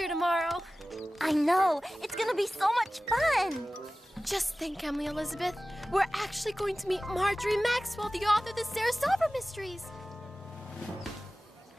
Fair tomorrow. I know. It's gonna be so much fun. Just think, Emily Elizabeth. We're actually going to meet Marjorie Maxwell, the author of the Sarah Solver Mysteries.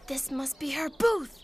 This must be her booth.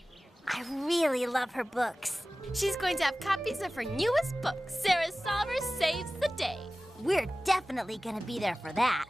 I really love her books. She's going to have copies of her newest book, Sarah Solver Saves the Day. We're definitely gonna be there for that.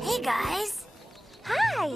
Hey guys. Hi.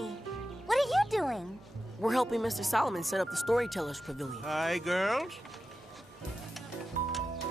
What are you doing? We're helping Mr. Solomon set up the Storytellers Pavilion. Hi, girls.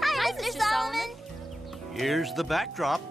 Hi, Mr. Mr. Solomon. Here's the backdrop.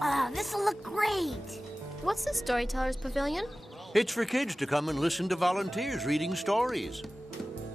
Oh, this'll look great. What's the Storytellers Pavilion? It's for kids to come and listen to volunteers reading stories.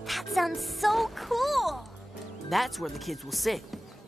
That sounds so cool. That's where the kids will sit.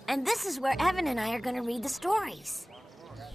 And this is where Evan and I are gonna read the stories.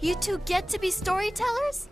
You two get to be storytellers?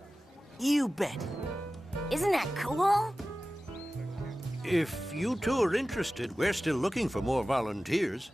You bet. Isn't that cool? If you two are interested, we're still looking for more volunteers.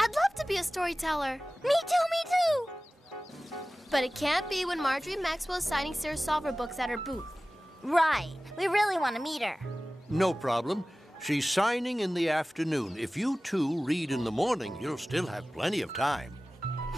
I'd love to be a storyteller. Me too, me too. But it can't be when Marjorie Maxwell is signing Sarah Solver books at her booth. Right. We really want to meet her. No problem. She's signing in the afternoon. If you two read in the morning, you'll still have plenty of time.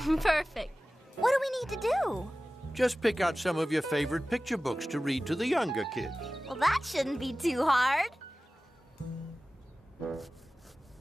Perfect. What do we need to do? Just pick out some of your favorite picture books to read to the younger kids. Well, that shouldn't be too hard.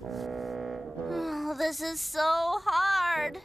Oh, this is so hard.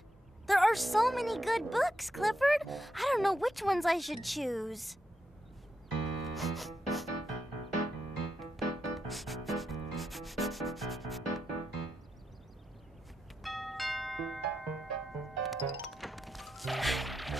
There are so many good books, Clifford. I don't know which ones I should choose.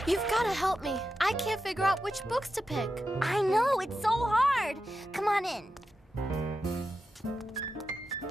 You've got to help me. I can't figure out which books to pick. I know, it's so hard. Come on in.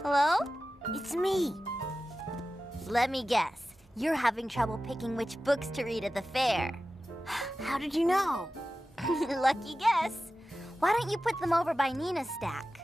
Hello? It's me. Let me guess. You're having trouble picking which books to read at the fair. How did you know? Lucky guess. Why don't you put them over by Nina's stack?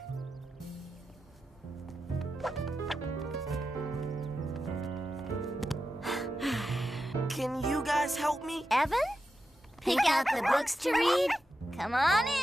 Can you guys help me? Evan? Pick out the books to read? Come on in.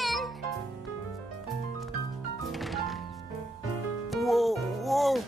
Whoa, whoa.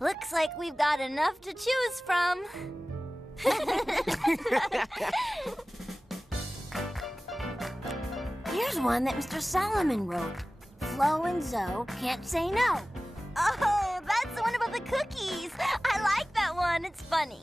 Looks like we've got enough to choose from. Here's one that Mr. Solomon wrote. Flo and Zoe can't say no. Oh, that's the one about the cookies. I like that. It's funny.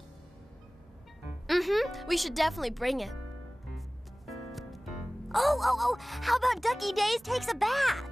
Mm-hmm. We should definitely bring it. Oh, oh, oh, how about Ducky Days takes a bath?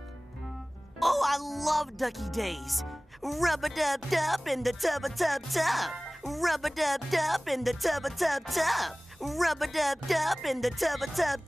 Oh, I love Ducky Days. Rub a dub dub in the tub a tub tub. Rub a dub dub in the tub a tub tub. Rub a dub dub in the tub a tub.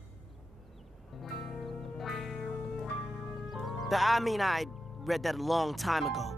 I mean, I read that a long time ago.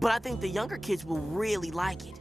But I think the younger kids will really like it.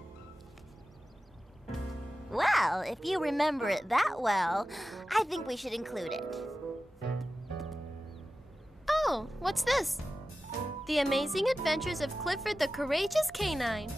Well, if you remember it that well, I think we should include it. Oh, what's this? The Amazing Adventures of Clifford the Courageous Canine.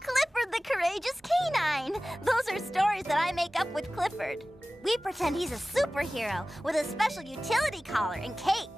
Clifford the Courageous Canine. Those are stories that I make up with Clifford. We pretend he's a superhero with a special utility collar and cape.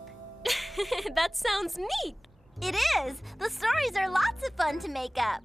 that sounds neat. It is. The stories are lots of fun to make up.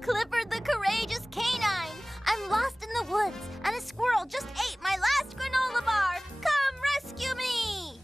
Clifford the Courageous Canine. I'm lost in the woods, and a squirrel just ate my last granola bar. Come rescue me!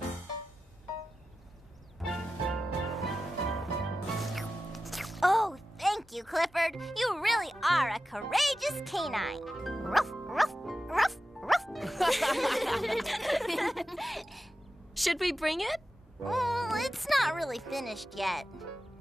Oh, thank you, Clifford. You really are a courageous canine. Ruff, ruff, ruff, ruff. Should we bring it? Well, it's not really finished yet.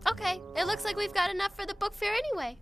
Okay, it looks like we've got enough for the book fair anyway.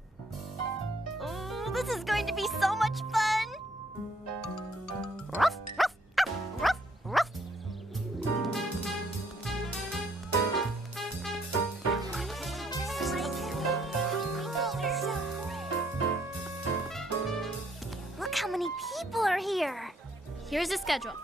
Oh, this is going to be so much fun. Ruff, ruff, ruff, ruff, ruff. Look how many people are here, Here's the schedule.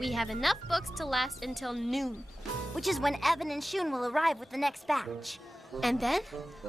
We have enough books to last until noon. Which is when Evan and Shun will arrive with the next batch. And then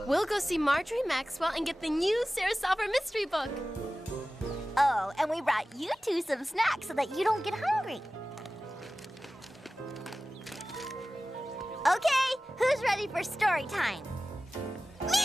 we'll go see Marjorie Maxwell and get the new Sarah Solver mystery book. Oh, and we brought you two some snacks so that you don't get hungry. Okay, who's ready for story time? Me!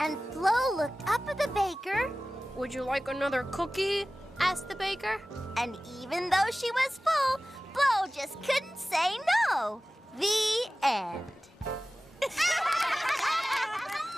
And Flo looked up at the baker, Would you like another cookie? asked the baker. and even though she was full, Flo just couldn't say no. The end.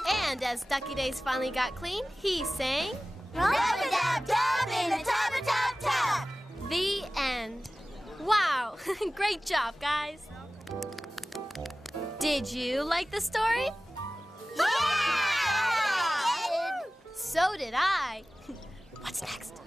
And as Ducky Days finally got clean, he sang Rub-a-dub-dub in tub-a-tub-tub. the end. Wow, great job, guys. Did you like the story? Yeah! So did I. What's next?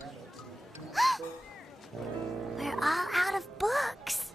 We're all out of books.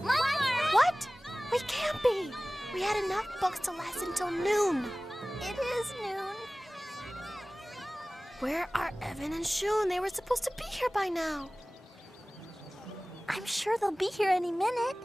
What? We can't be. We had enough books to last until noon. It is noon. Where are Evan and Shun? They were supposed to be here by now. I'm sure they'll be here any minute.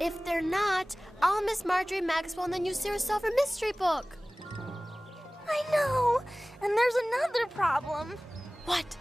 If they're not, I'll miss Marjorie Maxwell and the new Sarah Solver mystery book. I know. And there's another problem. What?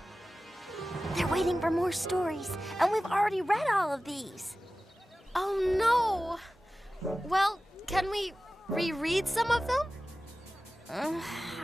They're waiting for more stories, and we've already read all of these. Oh no. Well, can we reread some of them? Uh,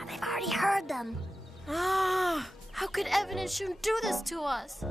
they've already heard them. Ah, how could Evan and Shun do this to us?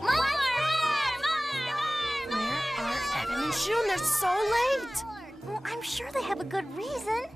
Where are Evan and Shun? They're so late. Well, I'm sure they have a good reason.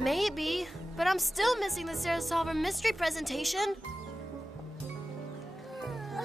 Maybe, but I'm still missing the Sarah Solver mystery presentation.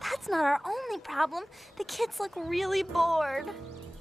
That's not our only problem. The kids look really bored.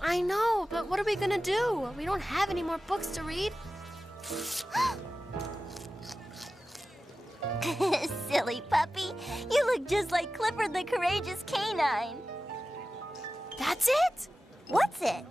I know, but what are we gonna do? We don't have any more books to read. Silly puppy. You look just like Clifford the Courageous Canine. That's it? What's it?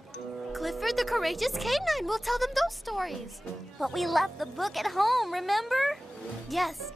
Clifford the Courageous Canine. We'll tell them those stories. But we left the book at home, remember? Yes,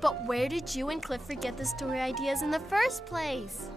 but where did you and Clifford get the story ideas in the first place?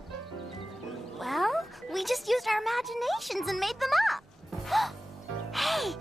Well, we just used our imaginations and made them up. hey,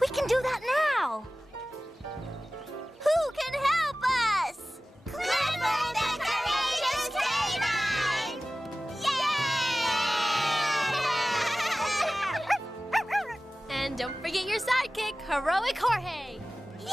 we can do that now. Who can help us? Clifford don't forget your sidekick, Heroic Jorge. Yay!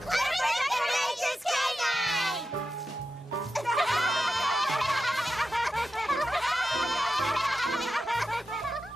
Clifford the Courageous Canine!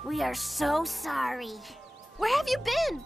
we are so sorry. Where have you been?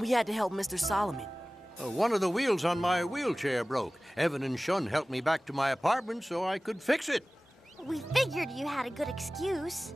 We had to help Mr. Solomon. Uh, one of the wheels on my wheelchair broke. Evan and Shun helped me back to my apartment so I could fix it. We figured you had a good excuse.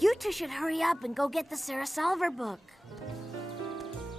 You two should hurry up and go get the Sarah Solver book.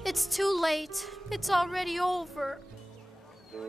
It's too late. It's already over.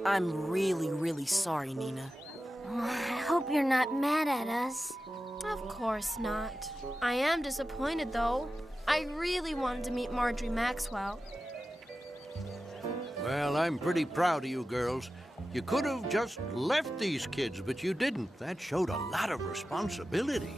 I'm really, really sorry, Nina. Oh, I hope you're not mad at us. Of course not. I am disappointed, though. I really wanted to meet Marjorie Maxwell. Well, I'm pretty proud of you girls. You could have just left these kids, but you didn't. That showed a lot of responsibility.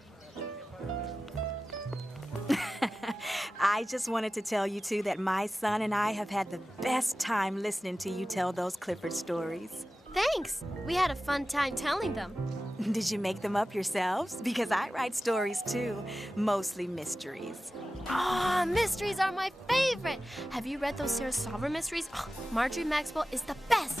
I just wanted to tell you two that my son and I have had the best time listening to you tell those Clifford stories. Thanks. We had a fun time telling them. Did you make them up yourselves? Because I write stories too, mostly mysteries. Ah, mysteries are my favorite. Have you read those Sarah Solver mysteries? Oh, Marjorie Maxwell is the best.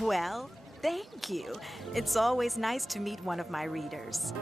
Well, thank you. It's always nice to meet one of my readers.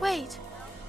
Wait,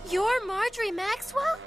you're Marjorie Maxwell?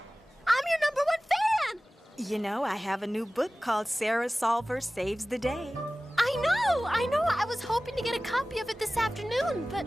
I'm your number one fan. You know, I have a new book called Sarah Solver Saves the Day. I know, I know. I was hoping to get a copy of it this afternoon, but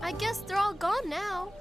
I guess they're all gone now.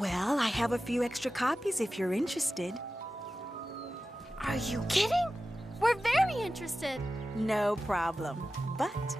Well, I have a few extra copies if you're interested. Are you kidding? We're very interested. No problem. But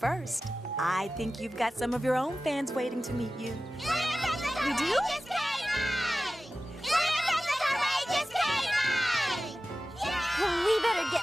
first, I think you've got some of your own fans waiting to meet you. We do?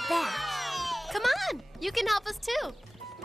Back. Come on, you can help us too.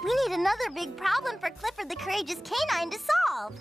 We need another big problem for Clifford the Courageous Canine to solve.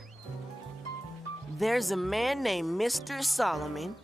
There's a man named Mr. Solomon.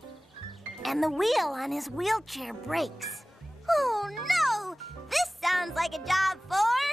And the wheel on his wheelchair breaks. Oh no! This sounds like a job for.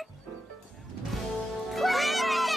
Clifford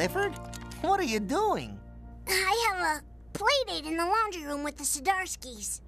Clifford, what are you doing? I have a play date in the laundry room with the Sidarskis.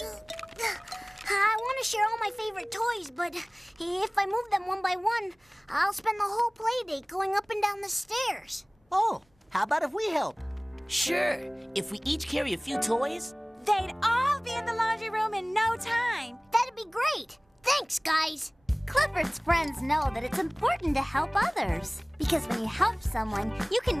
I want to share all my favorite toys, but if I move them one by one, I'll spend the whole play date going up and down the stairs. Oh, how about if we help? Sure, if we each carry a few toys. They'd all be in the laundry room in no time. That'd be great. Thanks, guys. Clifford's friends know that it's important to help others. Because when you help someone, you can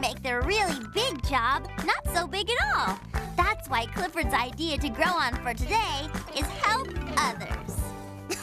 make their really big job not so big at all. That's why Clifford's idea to grow on for today is help others.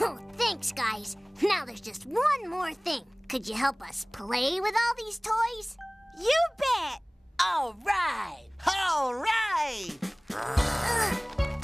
Oh, thanks, guys. Now there's just one more thing. Could you help us play with all these toys? You bet! All right. All right! Ugh,